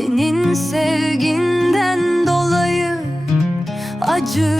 Senin sevginden dolayı acı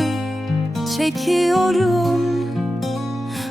çekiyorum.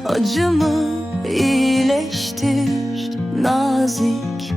Acımı iyileştir nazik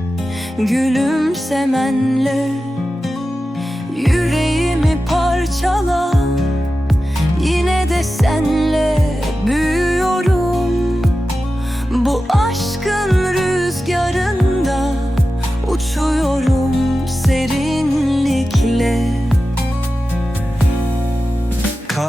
gülümsemenle. Yüreğimi parçala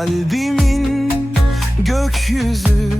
Kalbimin gökyüzü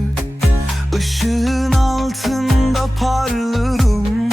ışığın altında parlarım.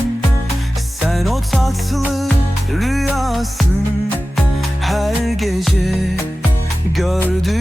Sen o tatlı rüyasın. Her gece gördüğüm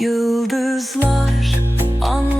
Yıldızlar anlar